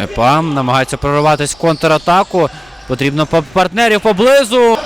Епам намагається прорватися в контратаку. Потрібно партнерів поблизу.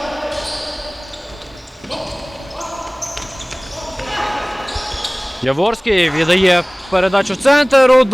Яворський віддає передачу в центр.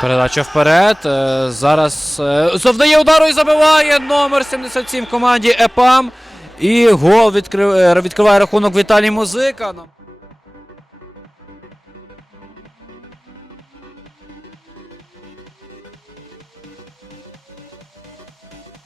Передача вперед. Е, Зараз е, завдає удару і забиває номер 77 в команді ЕПАМ. І гол е, відкриває рахунок Віталій Музика.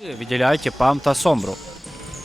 Відділяють ЕПАМ та Сомбру.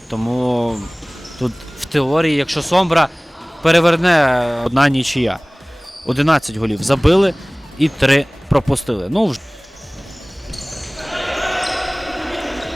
Тому тут в теорії, якщо Сомбра переверне одна нічия. 11 голів забили і 3 пропустили. Ну,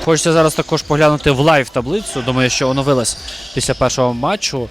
Хочеться зараз також поглянути в лайв таблицю. Думаю, що оновилась після першого матчу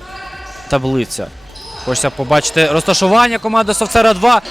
таблиця. Хочеться побачити розташування команди Совцера 2.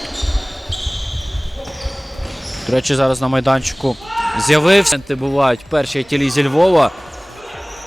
До речі, зараз на майданчику з'явився. Бувають перші тілі зі Львова.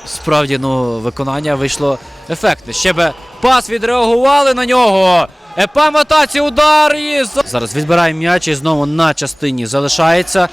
Справді, ну, виконання вийшло ефектне. Ще би пас відреагували на нього. Епа матаці удар і зараз відбирає м'яч і знову на частині залишається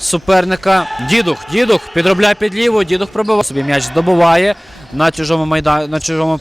суперника. Дідух, дідух підробляє під ліву, дідух пробиває собі м'яч здобуває. На чужому майдан, на чужому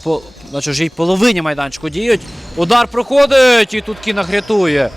на чужій половині майданчику діють. Удар проходить і тут кінах рятує.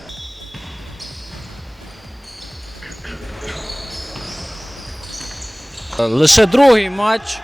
Лише другий матч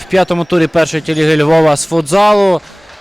в п'ятому турі першої ліги Львова з футзалу.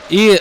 І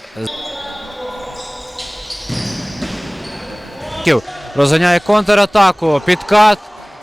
розганяє контратаку. Підкат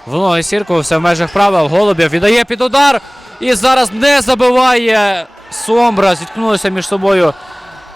в ноги Сіркова, все в межах правил. Голубів віддає під удар. І зараз не забиває Сомбра. Зіткнулися між собою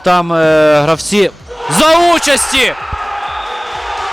там е, гравці за участі.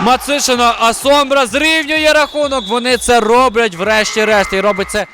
Мацишина, а Сомбра зрівнює рахунок. Вони це роблять врешті-решт. І робить це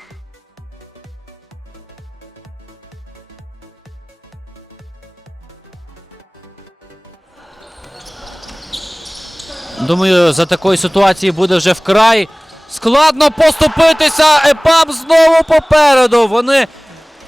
Думаю, за такої ситуації буде вже вкрай складно поступитися. ЕПАМ знову попереду. Вони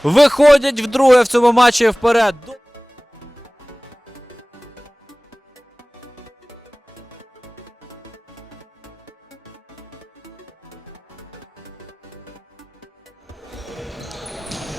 виходять вдруге в цьому матчі вперед.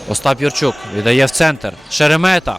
Остап Юрчук віддає в центр. Шеремета.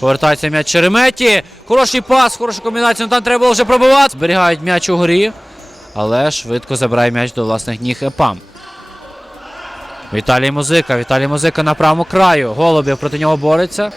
Повертається м'яч Череметі. Хороший пас, хороша комбінація. Ну, там треба було вже пробивати. Зберігають м'яч у горі. Але швидко забирає м'яч до власних ніг ЕПАМ. Віталій Музика. Віталій Музика на правому краю. Голубів проти нього бореться.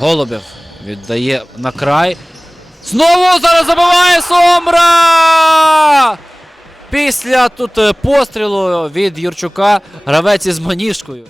Голубів віддає на край. Знову зараз забиває Сомбра! Після тут е, пострілу від Юрчука гравець із маніжкою.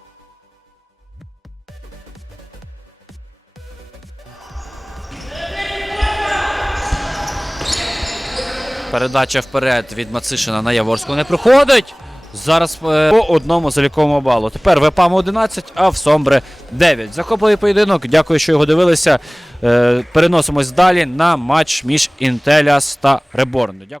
Передача вперед від Мацишина на Яворську не проходить. Зараз е, по одному заліковому балу. Тепер в ЕПАМ 11, а в Сомбре 9. Захопливий поєдинок. Дякую, що його дивилися. Е, переносимось далі на матч між Інтеліас та Реборн. Дякую.